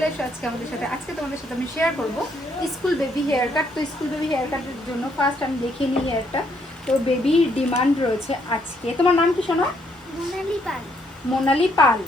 চলে এসো আজকে আমাদের সাথে। আজকে তোমাদের সাথে আমি শেয়ার করব স্কুল বেবি হেয়ার কাট তো স্কুল বেবি হেয়ার কাটের জন্য ফার্স্ট আমি দেখিয়ে নিই হেয়ারটা তো বেবির ডিমান্ড রয়েছে আজকে। তোমার নাম কি শোনো? মোনালি পাল মোনালি পাল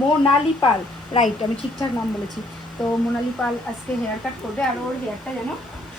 মোনালি পাল রাইট আমি ঠিকঠাক নাম বলেছি। তো মোনালি পাল আজকে হেয়ার কাট করবে আর ওর হেয়ারটা যেন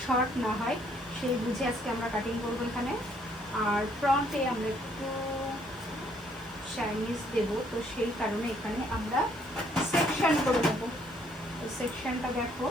শর্ট না হয় সেই বুঝে আজকে আমরা কাটিং করব এখানে। আর ফ্রন্টে আমরা একটু চাইনিজ দেব। তো সেই কারণে এখানে আমরা সেকশন করে দেব তো সেকশনটা দেখো।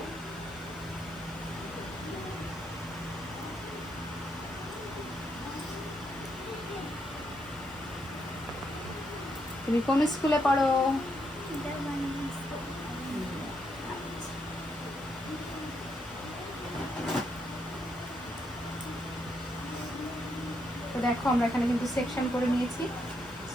তুমি কোন স্কুলে পড়ো? তো দেখো, আমরা এখানে কিন্তু সেকশন করে নিয়েছি।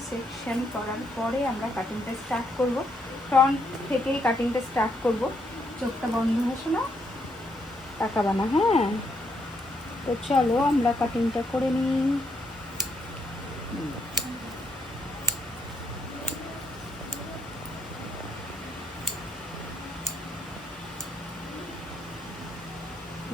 সেকশন করার পরে আমরা কাটিংটা স্টার্ট করব। ফ্রন্ট থেকেই কাটিংটা স্টার্ট করব। চোখটা বন্ধ হয়েছে না তাকাবা না হ্যাঁ? তো চলো আমরা কাটিংটা করে নিই।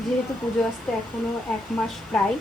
যেহেতু পুজো আসতে এখনও এক মাস প্রায়,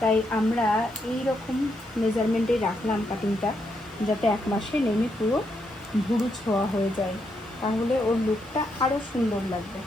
তাই আমরা এই রকম মেজারমেন্টে রাখলাম কাটিংটা যাতে এক মাসে নেমে পুরো ভুরু ছোঁয়া হয়ে যায়, তাহলে ওর লুকটা আরও সুন্দর লাগবে।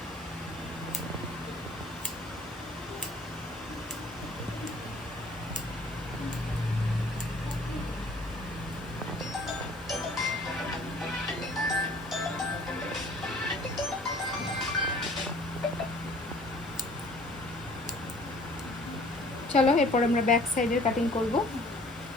চলো, এরপর আমরা ব্যাক সাইডের কাটিং করব।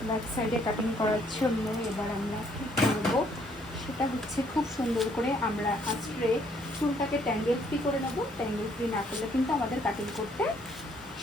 ব্যাক সাইডে কাটিং করার জন্য এবার আমরা করব? সেটা হচ্ছে খুব সুন্দর করে আমরা আজকে চুলটাকে ট্যাঙ্গেল ফ্রি করে নেব। ট্যাঙ্গেল ফ্রি না করলে কিন্তু আমাদের কাটিং করতে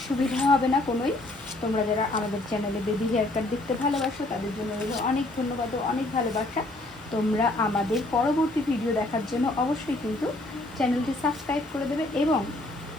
সুবিধা হবে না কোনোই। তোমরা যারা আমাদের চ্যানেলে বেবি হেয়ার কাট দেখতে ভালোবাসো, তাদের জন্য রইল অনেক ধন্যবাদ ও অনেক ভালোবাসা। তোমরা আমাদের পরবর্তী ভিডিও দেখার জন্য অবশ্যই কিন্তু চ্যানেলটি সাবস্ক্রাইব করে দেবে এবং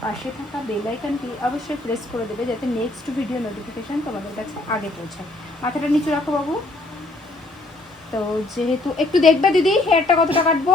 পাশে থাকা বেল আইকনটি অবশ্যই প্রেস করে দেবে, যাতে নেক্সট ভিডিও নোটিফিকেশান তোমাদের কাছে আগে পৌঁছায়। মাথাটা নিচু রাখো বাবু। তো যেহেতু একটু দেখবে দিদি হেয়ারটা কতটা কাটবো?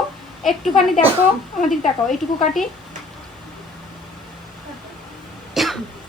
একটুখানি দেখো, আমাদের দেখো এইটুকু কাটি।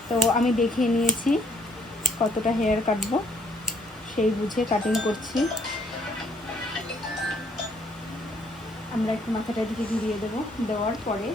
তো আমি দেখিয়ে নিয়েছি কতটা হেয়ার কাটবো, সেই বুঝে কাটিং করছি। আমরা একটু মাথাটা দিকে ঘুরিয়ে দেবো, দেওয়ার পরে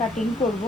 কাটিং করব।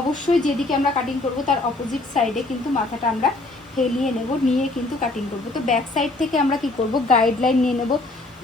অবশ্যই যেদিকে আমরা কাটিং করব, তার অপোজিট সাইডে কিন্তু মাথাটা আমরা হেলিয়ে নেব, নিয়ে কিন্তু কাটিং করব। তো ব্যাক সাইড থেকে আমরা কি করব? গাইডলাইন নিয়ে নেব।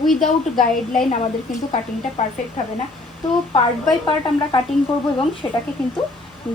উইদাউট গাইডলাইন আমাদের কিন্তু কাটিংটা পারফেক্ট হবে না। তো পার্ট বাই পার্ট আমরা কাটিং করব এবং সেটাকে কিন্তু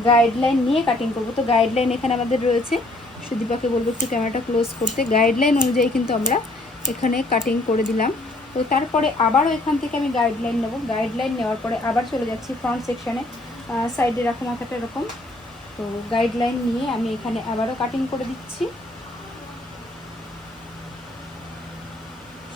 গাইডলাইন নিয়ে কাটিং করব। তো গাইডলাইন এখানে আমাদের রয়েছে। সুদীপাকে বলব একটু ক্যামেরাটা ক্লোজ করতে। গাইডলাইন অনুযায়ী কিন্তু আমরা এখানে কাটিং করে দিলাম। তো তারপরে আবারও এখান থেকে আমি গাইডলাইন নেব। গাইডলাইন নেওয়ার পরে আবার চলে যাচ্ছি ফ্রন্ট সেকশানে সাইডে রাখো মাথাটা এরকম। তো গাইডলাইন নিয়ে আমি এখানে আবারও কাটিং করে দিচ্ছি।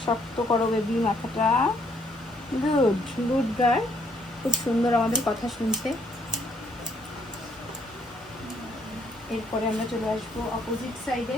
শক্ত করো বেবি মাথাটা। গুড গুড গার্ড খুব সুন্দর আমাদের কথা শুনছে এরপরে আমরা চলে আসব অপোজিট সাইডে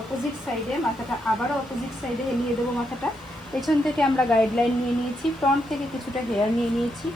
অপোজিট সাইডে মাথাটা আবারও অপোজিট সাইডে হেলিয়ে দেবো মাথাটা। পেছন থেকে আমরা গাইডলাইন নিয়ে নিয়েছি ফ্রন্ট থেকে কিছুটা হেয়ার নিয়ে নিয়েছি।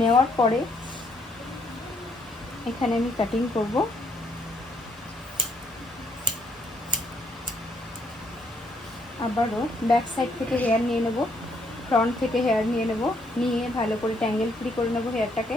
নেওয়ার পরে এখানে আমি কাটিং করব। আবারও ব্যাক সাইড থেকে হেয়ার নিয়ে নেব। ফ্রন্ট থেকে হেয়ার নিয়ে নেব। নিয়ে ভালো করে ট্যাঙ্গেল ফ্রি করে নেব হেয়ারটাকে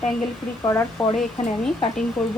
ট্যাঙ্গেল ফ্রি করার পরে এখানে আমি কাটিং করব।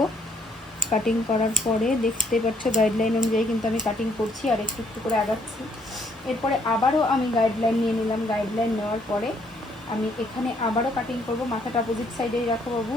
কাটিং করার পরে দেখতে পাচ্ছ গাইডলাইন অনুযায়ী কিন্তু আমি কাটিং করছি আর একটু একটু করে আগাচ্ছি। এরপরে আবারও আমি গাইডলাইন নিয়ে নিলাম। গাইডলাইন নেওয়ার পরে আমি এখানে আবারও কাটিং করব। মাথাটা অপোজিট সাইডেই রাখো বাবু।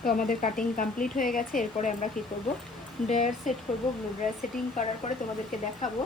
তো আমাদের কাটিং কমপ্লিট হয়ে গেছে, এরপরে আমরা কি করব? ড্রায়ার সেট করব ব্লু ড্রায়ার সেটিং করার পরে তোমাদেরকে দেখাবো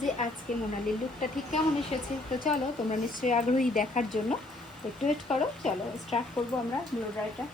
যে আজকে মোনালির লুকটা ঠিক কেমন এসেছে। তো চলো, তোমরা নিশ্চয়ই আগ্রহী দেখার জন্য। একটু ওয়েট করো, চলো স্টার্ট করব আমরা ব্লু ড্রায়ারটা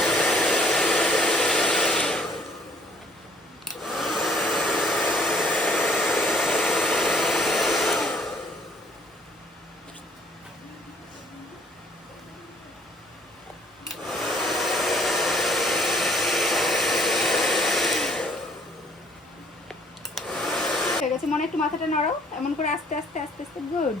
একটু মাথাটা নাড়াও। এমন করে আস্তে আস্তে আস্তে আস্তে গুড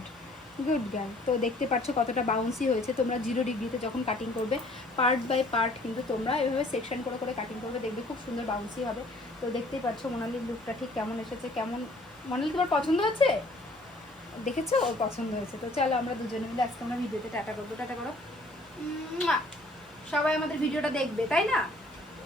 গুড গার্ল তো দেখতে পাচ্ছ কতটা বাউন্সি হয়েছে। তোমরা জিরো ডিগ্রিতে যখন কাটিং করবে পার্ট বাই পার্ট কিন্তু তোমরা এভাবে সেকশন করে করে কাটিং করবে, দেখবে খুব সুন্দর বাউন্সি হবে। তো দেখতেই পাচ্ছ মোনালির লুকটা ঠিক কেমন এসেছে, কেমন মোনালি তোমার পছন্দ হচ্ছে দেখেছ? ওর পছন্দ হয়েছে। তো চলো আমরা দুজনে মিলে আজকে আমরা ভিডিওতে টাটা করব, টাটা করো! সবাই আমাদের ভিডিওটা দেখবে, তাই না?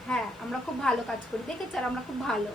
হ্যাঁ আমরা খুব ভালো কাজ করি, দেখেছি? আর আমরা খুব ভালো।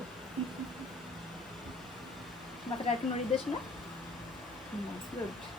মাথাটা একটু নড়িয়ে দিস না গুড